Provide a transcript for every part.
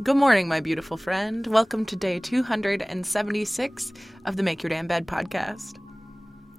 Good morning, my beautiful friend. Welcome to day 276 of the Make Your Damn Bed podcast.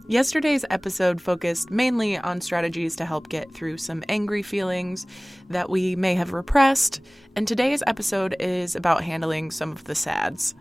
Yesterday's episode focused mainly on strategies to help get through some angry feelings that we may have repressed, and today's episode is about handling some of the sads.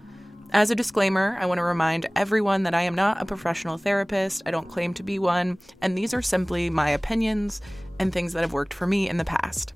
As a disclaimer, I want to remind everyone that I am not a professional therapist, I don't claim to be one, and these are simply my opinions and things that have worked for me in the past.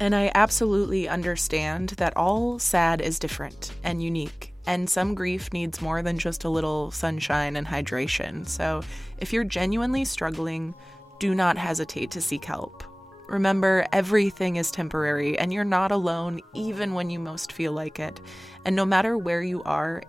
And I absolutely understand that all sad is different and unique, and some grief needs more than just a little sunshine and hydration. So if you're genuinely struggling, do not hesitate to seek help. Remember, everything is temporary, and you're not alone even when you most feel like it. And no matter where you are,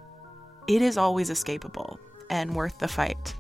it is always escapable and worth the fight.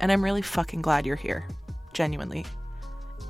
And I'm really fucking glad you're here. Genuinely.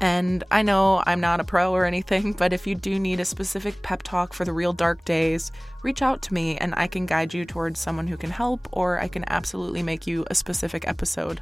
And I know I'm not a pro or anything, but if you do need a specific pep talk for the real dark days, reach out to me and I can guide you towards someone who can help, or I can absolutely make you a specific episode.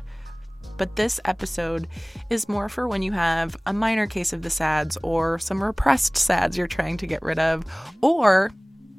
But this episode is more for when you have a minor case of the SADS or some repressed SADS you're trying to get rid of, or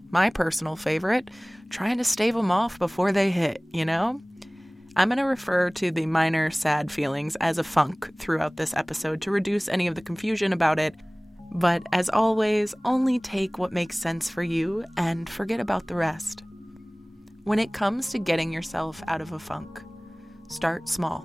my personal favorite, trying to stave them off before they hit, you know? I'm going to refer to the minor sad feelings as a funk throughout this episode to reduce any of the confusion about it. But as always, only take what makes sense for you and forget about the rest. When it comes to getting yourself out of a funk, start small.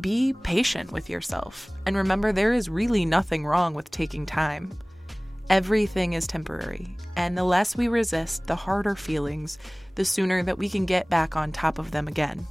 Be patient with yourself, and remember there is really nothing wrong with taking time. Everything is temporary, and the less we resist the harder feelings, the sooner that we can get back on top of them again.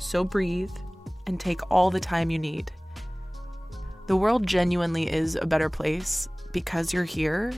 So breathe and take all the time you need. The world genuinely is a better place because you're here,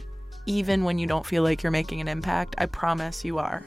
even when you don't feel like you're making an impact. I promise you are.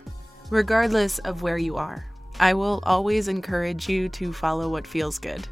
Regardless of where you are, I will always encourage you to follow what feels good.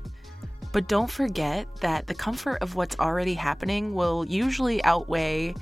But don't forget that the comfort of what's already happening will usually outweigh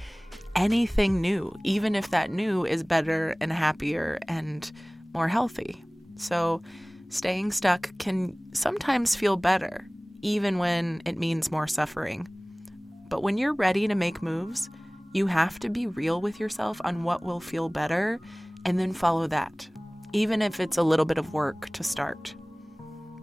anything new, even if that new is better and happier and more healthy. So, staying stuck can sometimes feel better, even when it means more suffering. But when you're ready to make moves, You have to be real with yourself on what will feel better and then follow that, even if it's a little bit of work to start.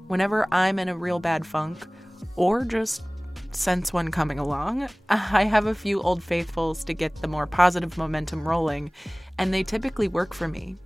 Whenever I'm in a real bad funk, or just sense one coming along, I have a few old faithfuls to get the more positive momentum rolling, and they typically work for me,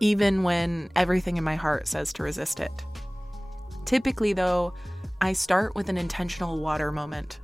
even when everything in my heart says to resist it. Typically, though, I start with an intentional water moment.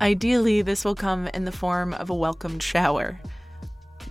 Ideally, this will come in the form of a welcomed shower.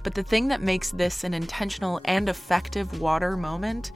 But the thing that makes this an intentional and effective water moment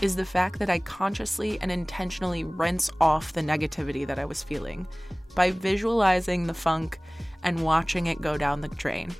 is the fact that I consciously and intentionally rinse off the negativity that I was feeling by visualizing the funk and watching it go down the drain.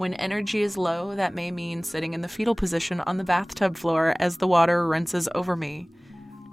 When energy is low, that may mean sitting in the fetal position on the bathtub floor as the water rinses over me.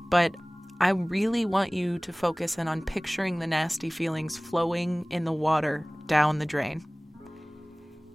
But I really want you to focus in on picturing the nasty feelings flowing in the water down the drain.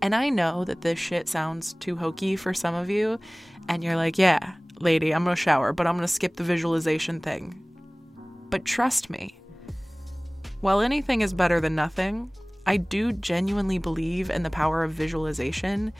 And I know that this shit sounds too hokey for some of you, and you're like, yeah, lady, I'm gonna shower, but I'm gonna skip the visualization thing. But trust me, while anything is better than nothing, I do genuinely believe in the power of visualization,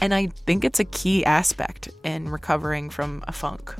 and I think it's a key aspect in recovering from a funk.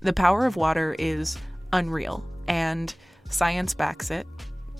The power of water is unreal, and science backs it,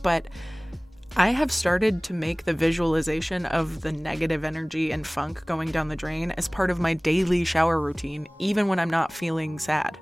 but I have started to make the visualization of the negative energy and funk going down the drain as part of my daily shower routine, even when I'm not feeling sad.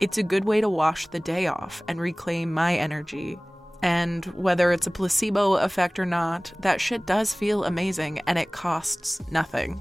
It's a good way to wash the day off and reclaim my energy. And whether it's a placebo effect or not, that shit does feel amazing and it costs nothing.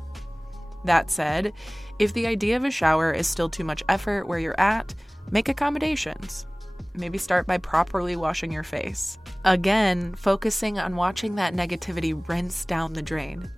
That said, if the idea of a shower is still too much effort where you're at, make accommodations. Maybe start by properly washing your face. Again, focusing on watching that negativity rinse down the drain.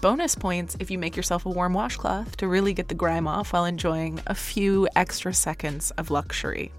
Bonus points if you make yourself a warm washcloth to really get the grime off while enjoying a few extra seconds of luxury.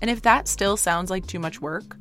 And if that still sounds like too much work,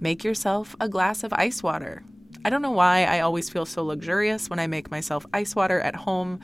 make yourself a glass of ice water. I don't know why I always feel so luxurious when I make myself ice water at home,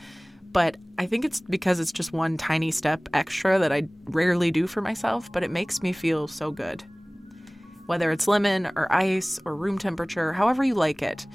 but I think it's because it's just one tiny step extra that I rarely do for myself, but it makes me feel so good. Whether it's lemon or ice or room temperature, however you like it,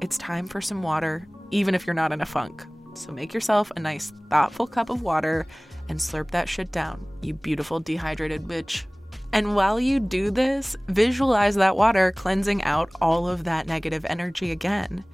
it's time for some water, even if you're not in a funk. So make yourself a nice, thoughtful cup of water and slurp that shit down, you beautiful dehydrated bitch. And while you do this, visualize that water cleansing out all of that negative energy again.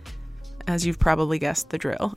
As you've probably guessed the drill.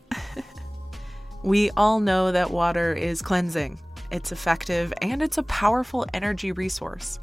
we all know that water is cleansing, it's effective, and it's a powerful energy resource.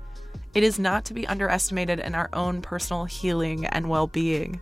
It is not to be underestimated in our own personal healing and well being.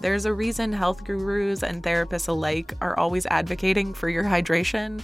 There's a reason health gurus and therapists alike are always advocating for your hydration.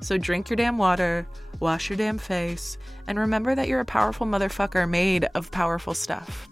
So drink your damn water, wash your damn face, and remember that you're a powerful motherfucker made of powerful stuff.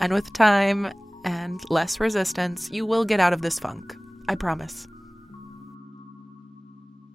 And with time and less resistance, you will get out of this funk. I promise.